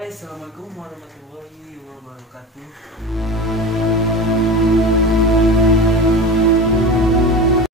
Hai, Assalamualaikum warahmatullahi wabarakatuh.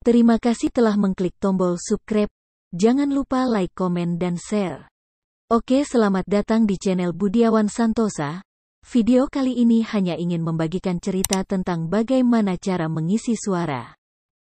Terima kasih telah mengklik tombol subscribe. Jangan lupa like, komen, dan share. Oke, selamat datang di channel Budiawan Santosa. Video kali ini hanya ingin membagikan cerita tentang bagaimana cara mengisi suara.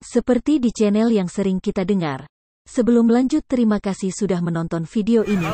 Seperti di channel yang sering kita dengar. Sebelum lanjut, terima kasih sudah menonton video ini.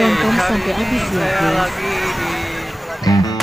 Tonton sampai habis ya, guys.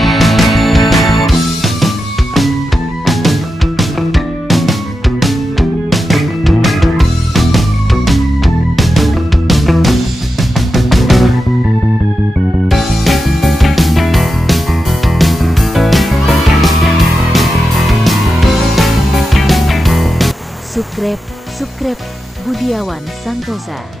Subscribe, subscribe, Budiawan Santosa.